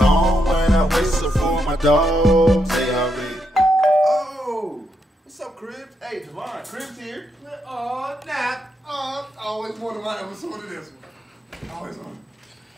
song when I whistle for my dog. Say already. Oh, what's up, Cribs? Hey, Devon, Cribs here. Oh, nah. Oh, I always wanted my episode of this one. Always on.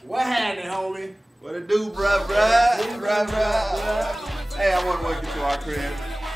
What happened, homie? What it do, bruh, bruh? Bruh, bruh. Hey, I want to welcome you to our crib.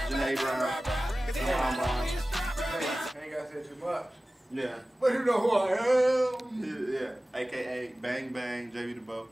Janae Brown. Javon Brown. Hey, ain't gotta say too much. Yeah. But you know who I am. Yeah. AKA Bang Bang JayB DaBoat.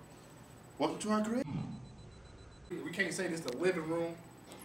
Welcome to our crib. We can't say this the living room.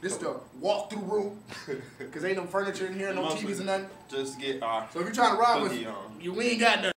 This the walk-through room. Cause ain't no furniture in here, no Mostly TVs or nothing. Just get our So if you're trying to rob with boogie on. you, we ain't got nothing.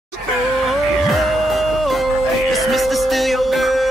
It's Mr. Steal Your Girl.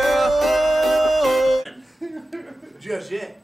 Just yet.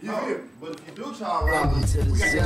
You oh, No, do We got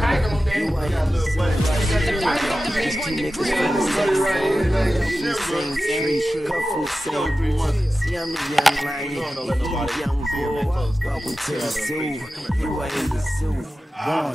got you to the zoo. You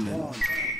in.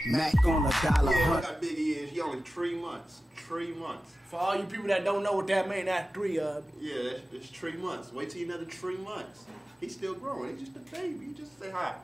Mac on a dollar hunt. big he is. He only three months. Three months. For all you people that don't know what that mean, that's three of. Yeah, that's, it's three months. Wait till another three months. He's still growing. He's just a baby. You just say hi.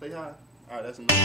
Say hi. All right, that's enough.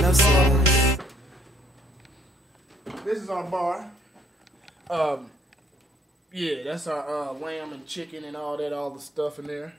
No songs. This is our bar. Um, yeah, that's our uh, lamb and chicken and all that, all the stuff in there.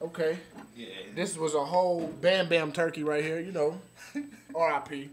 Okay. Yeah. This was a whole Bam Bam turkey right here, you know. R.I.P.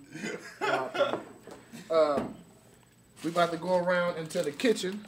R.I.P. Um, we about to go around into the kitchen.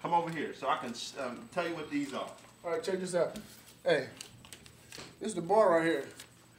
Come over here so I can um, tell you what these are. All right, check this out. Hey, this is the bar right here.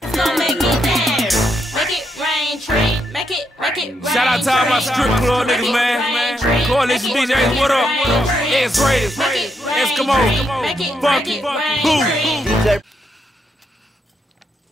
Gonna make it dance. Make it rain, tree. Make it, make it rain. Shout out to all my strip club niggas, man. rain, tree. Coalition Make DJs, what up? rain, tree. It's Raiders, Make it rain, Eskimo, Make it, Funky, make it Boo. rain, tree.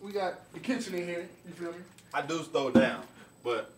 We got the kitchen in here. You feel me? I do throw down, but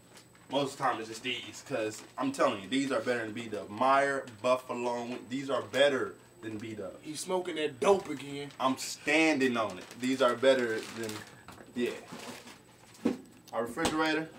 most of the time it's just these. Because I'm telling you, these are better than B Dub. Meyer, Buffalo, these are better than B Dub. He's smoking that dope again. I'm standing on it. These are better than, yeah. Our refrigerator,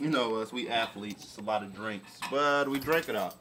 you know us, we athletes, it's a lot of drinks, but we drink it out.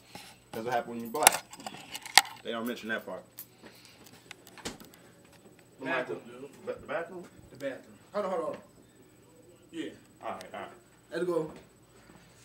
That's what happens when you're black. They don't mention that part. The Bathroom, micro- dude. ba- The bathroom? The bathroom. Hold on, hold on. Yeah. All right, all right. Let's go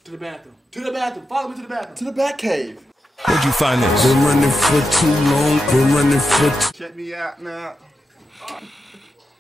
to the bathroom. To the bathroom. Follow me to the bathroom. To the back cave. Where'd you find this? Been running for too long. Been running for too Check me out now.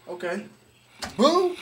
Okay. Boo.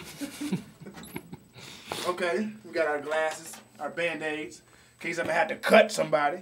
okay. We got our glasses, our band-aids, in case I ever had to have to cut somebody.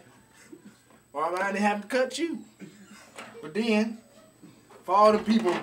Or am I might have to cut you. But then, for all the people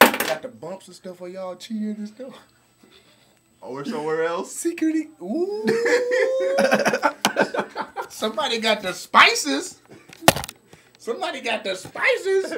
that got the bumps and stuff for y'all cheering and stuff. Or somewhere else. Security. Ooh. Somebody got the spices. Somebody got the spices.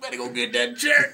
Better go get that check.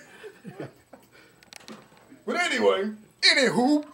But anyway, anywho,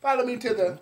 follow me to the.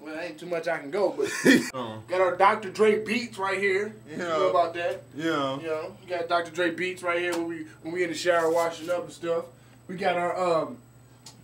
Well, ain't too much I can go, but got our Dr. Dre beats right here. You know about that? Yeah. You know, we got Dr. Dre beats right here when we when we in the shower washing up and stuff. We got our um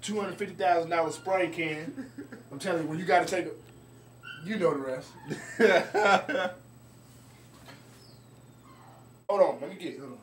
two hundred fifty thousand dollar spray can. I'm telling you, when you got to take a, you know the rest. Hold on, let me get. Hold on.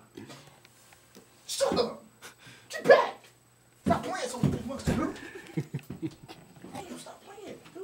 Shut up. Get back. Stop playing so much, dude. Damn, stop playing, dude.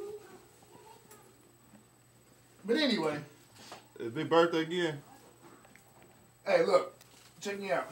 But anyway. It's big birthday again. Hey, look, check me out.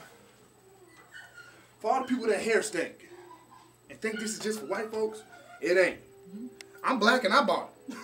For all the people that hair stink and think this is just for white folks, it ain't. I'm black and I bought it.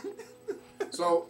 so,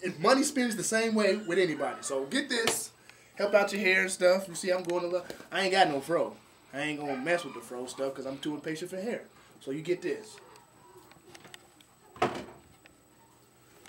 if money spins the same way with anybody. So get this, help out your hair and stuff. You see, I'm going to look. I ain't got no fro. I ain't gonna mess with the fro stuff because I'm too impatient for hair. So you get this.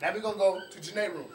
Now we're gonna go to Janae room.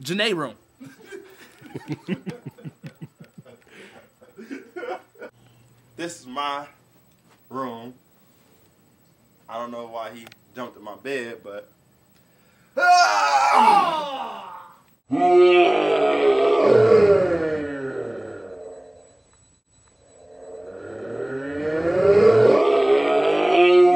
Janae room. This is my room. I don't know why he jumped in my bed, but. Ah!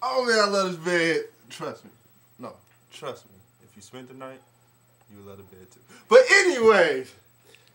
Oh man, I love this bed. Trust me. No, trust me. If you spend the night, you love the bed too. But anyways,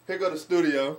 here go the studio.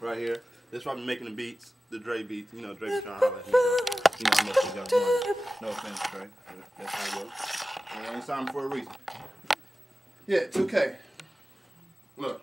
Right here. This why I'm making the beats, the Dre beats. You know, Dre be trying to holler at me. You know, I'm young money. No offense, Dre. That's how it goes. I ain't signed for a reason. Yeah, 2K. Look,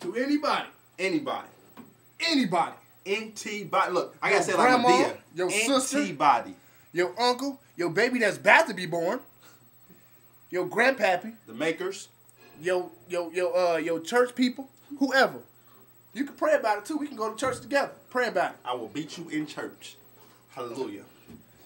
To anybody, anybody. anybody, NT body. Look, I gotta say like grandma, Madea. your NT sister. body. your uncle, your baby that's about to be born, your grandpappy, The makers. your your your uh your church people, whoever. You can pray about it too. We can go to church together. Pray about it. I will beat you in church. Hallelujah.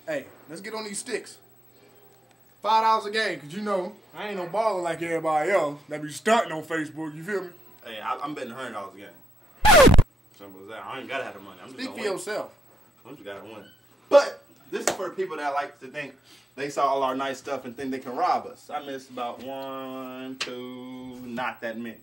Hey, let's get on these sticks. Five dollars a game, cause you know I ain't no baller like everybody else that be stunting on Facebook. You feel me? Hey, I, I'm betting hundred dollars a game. Simple as that. I ain't gotta have the money. I'm just Speak for win. yourself. I'm just gotta win. But this is for people that like to think they saw all our nice stuff and think they can rob us. I missed about one, two, not that many.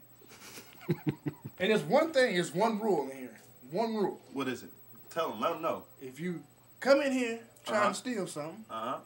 And there's one thing, there's one rule in here. One rule. What is it? Tell them. Let them know. If you come in here trying Uh-huh. to steal something, Uh huh.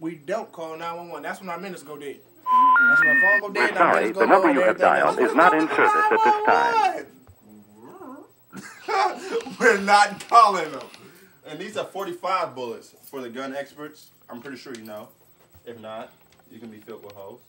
we don't call 911. That's when our minutes go dead. That's when our phone go dead. and our Sorry, go the number you have dialed is not in service at this time. We're not calling them. And these are 45 bullets for the gun experts. I'm pretty sure you know. If not, you can be filled with holes.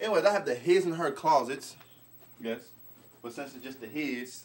Anyways, I have the his and her closets. Yes. But since it's just the his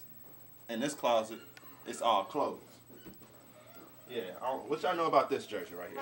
and this closet, it's all closed. Yeah. What y'all know about this jersey right here?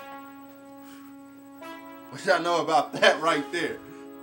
What y'all know about that right there?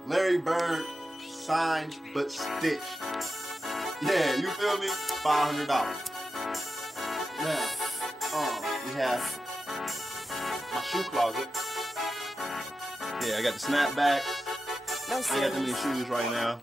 Larry Bird signed but stitched. Yeah, you feel me? Five hundred dollars. Now, um, we have my shoe closet. Yeah, I got the snapback. I got that many shoes right now.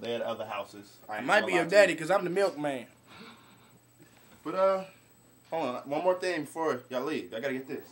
They at other houses. I It might be your daddy, because I'm the milkman. But uh, hold on. One more thing before y'all leave. I gotta get this.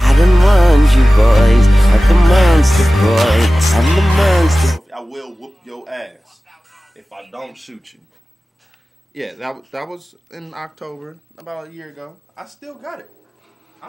I done warned you boys, I'm the monster boy. I'm the monster. I will whoop your ass if I don't shoot you. Yeah, that was that was in October, about a year ago. I still got it.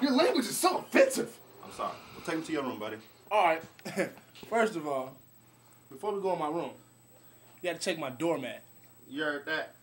Your language is so offensive. I'm sorry. We'll take him to your room, buddy. All right. First of all, before we go in my room, you got to check my doormat. You heard that?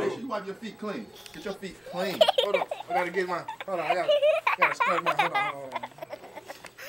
Make sure you wipe your feet clean. Get your feet clean. Hold on. I got to get my. Hold on. I got to scratch my. Hold on. Hold on.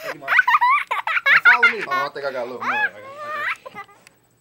Get my, now follow me. Oh, I think I got a little mud. I got, I got.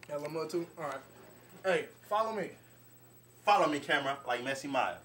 Got a little mud too? All right. Hey, follow me. Follow me, camera, like Messi Maya.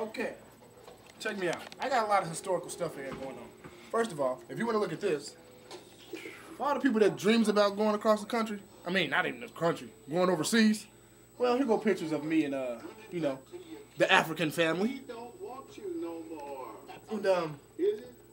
Okay. Check me out. I got a lot of historical stuff here going on. First of all, if you want to look at this, for all the people that dreams about going across the country, I mean, not even the country, going overseas, well, here go pictures of me and, uh, you know, the African family. We don't want you no more. And, um,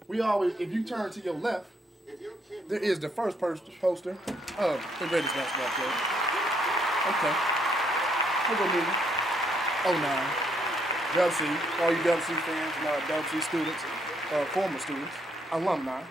we always, if you turn to your left, there is the first poster of the greatest basketball player. Okay. Here go me. Oh, nine. Dub all you Dub fans and uh, Dub students, uh, former students, alumni.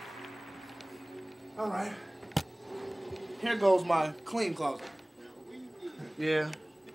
All right. Here goes my clean closet. Yeah.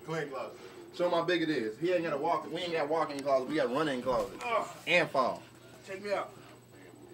Clean closet. Show him how big it is. He ain't got a walk. We ain't got walk-in closet. We got run-in closet. Oh, And fall. check me out.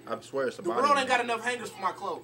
I swear it's a The body. world ain't got enough hangers for my clothes.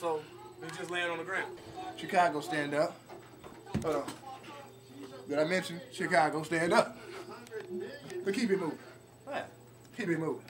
So they just laying on the ground. Chicago stand up. Hold on. Did I mention Chicago stand up? But keep it moving. What? Keep it moving.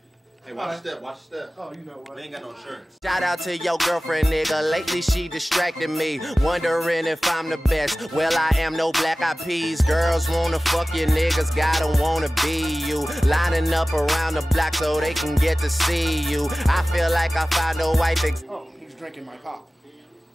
Hey, watch the step. Watch the step. Oh, you know what? We ain't got no insurance. Shout out to your girlfriend, nigga. Lately she distracted me, wondering if I'm the best. Well, I am no black eyed peas. Girls wanna fuck you, niggas gotta wanna be you. Lining up around the block so they can get to see you. I feel like I found a wife. Ex- Oh, he's drinking my pop.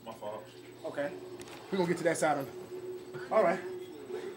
My fault. Okay. We're gonna get to that side of it. All right.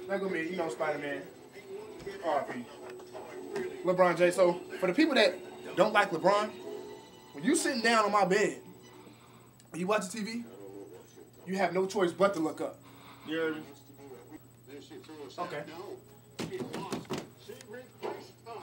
That gonna be, you know, Spider Man. RP. LeBron J. So, for the people that don't like LeBron, when you sitting down on my bed, you watch the TV, you have no choice but to look up. You heard me? Okay. You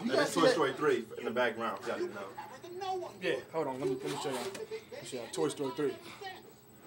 And guys that's Toy that? Story 3 in the background. Y'all didn't know. Yeah, hold on. Let me, let me show y'all. Let me show y'all. Toy Story 3.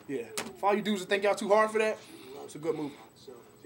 Yeah. If all you dudes think y'all too hard for that, it's a good movie.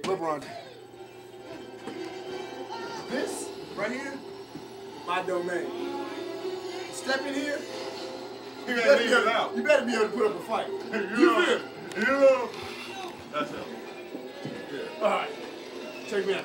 LeBron. This right here, my domain. Step in here. You You better, leave be it able, out. you better be able to put up a fight. You You know. feel? You know. That's it. All right. Check me out.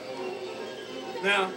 Now,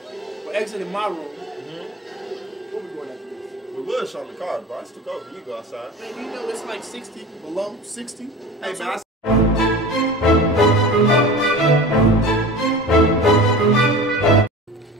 we're exiting my room. Mm-hmm. Where we going after this? We would show the car, but I still go. You go outside. Man, you know it's like 60 below, 60. Hey, man, I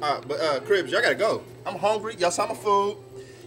Uh, but uh, cribs, y'all gotta go. I'm hungry. Y'all saw my food.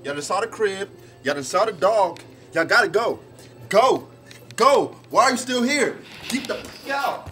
Y'all just saw the crib. Y'all just saw the dog. Y'all gotta go. Go. Go. Why are you still here? Get the out.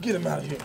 Get him out of here.